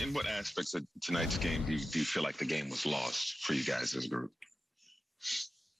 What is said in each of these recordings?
in what aspects of tonight's game do you, do you feel like the game was lost for you guys as a group?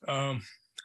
Um,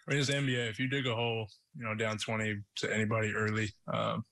I mean, it's NBA. If you dig a hole, you know, down 20 to anybody early, um,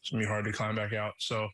it's gonna be hard to climb back out. So,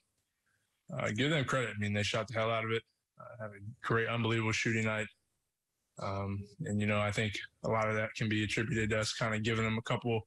uh, give them credit. I mean, they shot the hell out of it. Uh, had a great, unbelievable shooting night. Um, and you know, I think a lot of that can be attributed to us kind of giving them a couple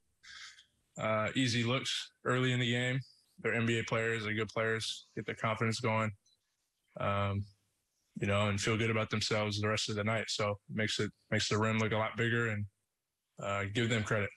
uh, easy looks early in the game. They're NBA players, they're good players, get their confidence going, um, you know, and feel good about themselves the rest of the night. So it makes it makes the rim look a lot bigger, and uh, give them credit.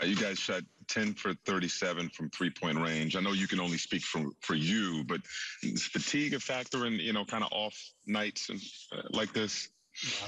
Uh, you guys shot 10 for 37 from three point range. I know you can only speak for, for you, but is fatigue a factor in, you know, kind of off nights and, uh, like this?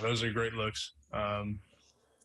those are great looks. Um,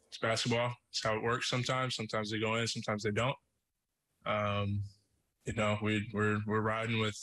it's basketball. It's how it works sometimes. Sometimes they go in, sometimes they don't. Um, you know, we, we're, we're riding with,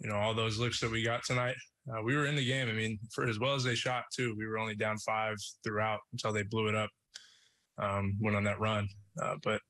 you know, all those looks that we got tonight. Uh, we were in the game. I mean, for as well as they shot too, we were only down five throughout until they blew it up. Um, went on that run, uh, but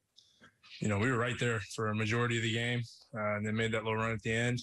you know we were right there for a majority of the game, uh, and they made that little run at the end.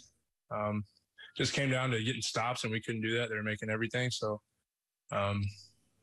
Um, just came down to getting stops, and we couldn't do that. They were making everything, so um,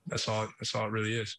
that's all. That's all it really is.